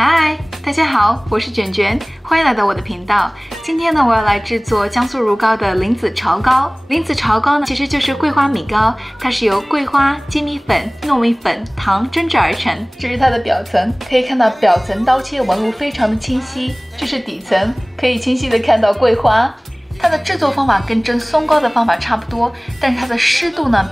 嗨，大家好，我是卷卷，欢迎来到我的频道。今天呢，我要来制作江苏如皋的林子潮糕。林子潮糕呢，其实就是桂花米糕，它是由桂花、粳米粉、糯米粉、糖蒸制而成。这是它的表层，可以看到表层刀切纹路非常的清晰。这是底层，可以清晰的看到桂花。它的制作方法跟蒸松糕的方法差不多，但是它的湿度呢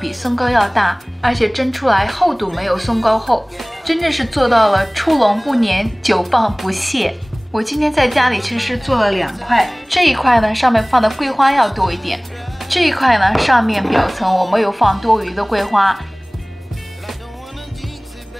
比松糕要大，而且蒸出来厚度没有松糕厚，真正是做到了出笼不粘，久放不泄。我今天在家里其实是做了两块，这一块呢上面放的桂花要多一点，这一块呢上面表层我没有放多余的桂花。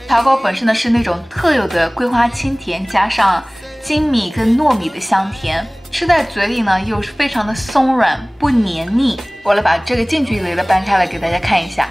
茶糕本身呢是那种特有的桂花清甜，加上粳米跟糯米的香甜。吃在嘴里呢，又是非常的松软不黏腻。我来把这个近距离的掰开来给大家看一下。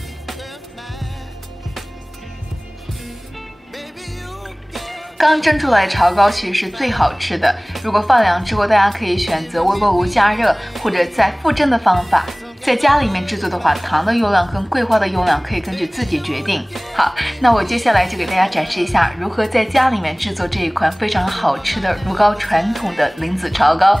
刚蒸出来的潮糕其实是最好吃的。如果放凉之后，大家可以选择微波炉加热或者再复蒸的方法。在家里面制作的话，糖的用量跟桂花的用量可以根据自己决定。好，那我接下来就给大家展示一下如何在家里面制作这一款非常好吃的如皋传统的林子潮糕。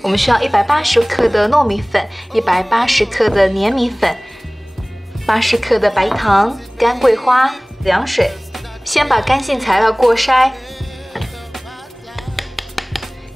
我们需要一百八十克的糯米粉，一百八十克的黏米粉，八十克的白糖、干桂花、凉水。先把干性材料过筛，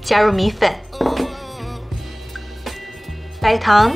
加入米粉、白糖。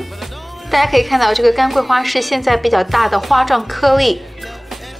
大家可以看到，这个干桂花是现在比较大的花状颗粒，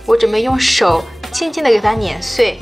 我准备用手轻轻的给它碾碎。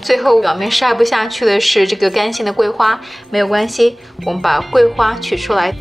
最后表面筛不下去的是这个干性的桂花，没有关系，我们把桂花取出来。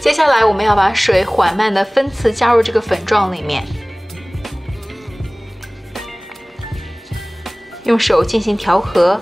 接下来我们要把水缓慢的分次加入这个粉状里面，用手进行调和。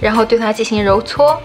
然后对它进行揉搓，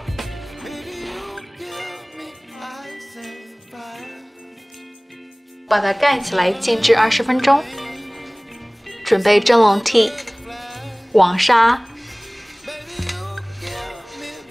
把它盖起来静置二十分钟。准备蒸笼屉、网纱、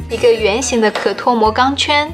一个圆形的可脱模钢圈，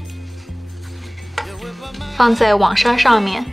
放在网纱上面。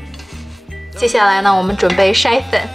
接下来呢，我们准备筛粉，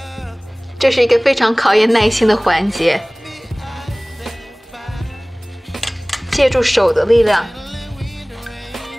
这是一个非常考验耐心的环节。借助手的力量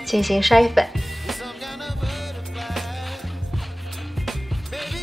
进行筛粉，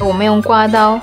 我们用刮刀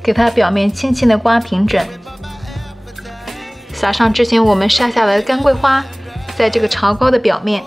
给它表面轻轻的刮平整，撒上之前我们筛下来的干桂花，在这个潮糕的表面，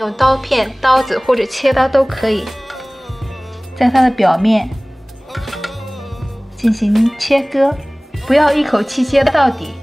用刀片、刀子或者切刀都可以，在它的表面进行切割，不要一口气切到底。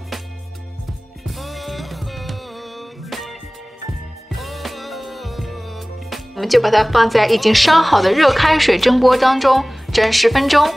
我们就把它放在已经烧好的热开水蒸锅当中蒸十分钟，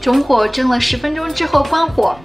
中火蒸了十分钟之后关火，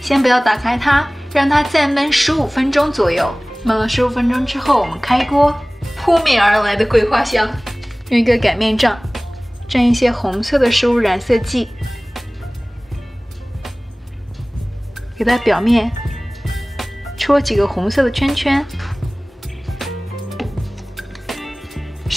先不要打开它，让它再焖十五分钟左右。焖了十五分钟之后，我们开锅，扑面而来的桂花香。用一个擀面杖蘸一些红色的食物染色剂，给它表面戳几个红色的圈圈。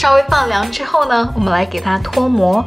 稍微放凉之后呢，我们来给它脱模。